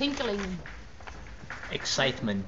tinkling. Excitement.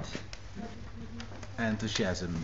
Enthusiasm.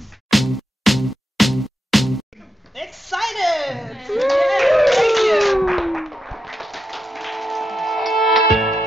Excited!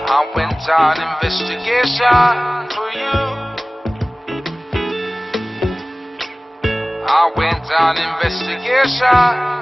I went on investigation for you. I went on investigation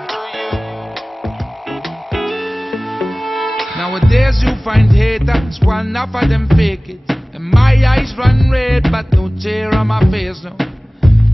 Nowadays you find haters, one enough of them fake it. And my eyes run red, but no tear on my face, no.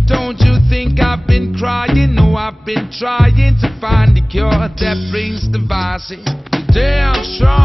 Don't you think I've been crying? No, I've been trying to find the cure that brings the vices. Today I'm strong,